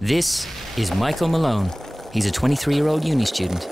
This is Michael Malone. He's a 23 year old uni student.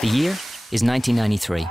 The year is 1993,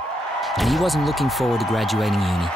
and he wasn't looking forward to graduating uni.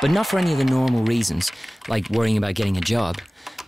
But not for any of the normal reasons, like worrying about getting a job,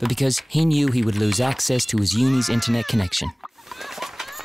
but because he knew he would lose access to his uni's internet connection.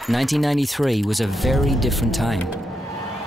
1993 was a very different time.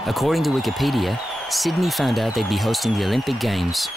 According to Wikipedia, Sydney found out they'd be hosting the Olympic Games.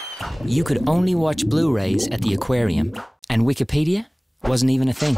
You could only watch Blu rays at the aquarium, and Wikipedia wasn't even a thing.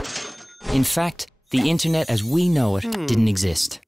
In fact, the internet as we know it hmm. didn't exist.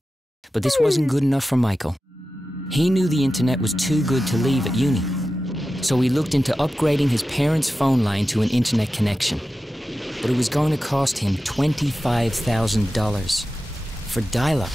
But this wasn't hmm. good enough for Michael. He knew the internet was too good to leave at uni. So he looked into upgrading his parents' phone line to an internet connection. But it was going to cost him $25,000 for dial up.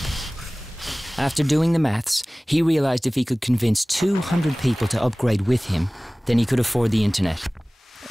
After doing the maths, he realized if he could convince 200 people to upgrade with him, then he could afford the internet.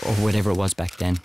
Or whatever it was back then.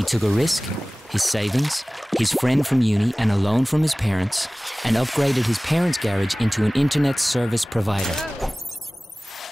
He took a risk, his savings, his friend from uni, and a loan from his parents, and upgraded his parents' garage into an internet service provider.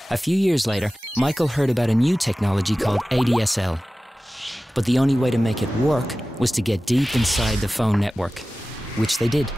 A few years later, Michael heard about a new technology called ADSL. But the only way to make it work was to get deep inside the phone network, which they did.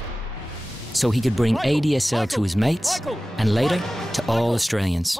So he could bring ADSL to his mates and later to all Australians.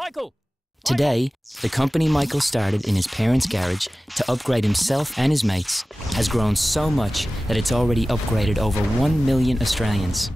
Today, the company Michael started in his parents' garage to upgrade himself and his mates has grown so much that it's already upgraded over 1 million Australians.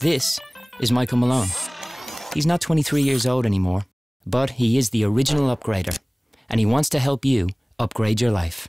This is Michael Malone. He's not 23 years old anymore, but he is the original upgrader, and he wants to help you upgrade your life.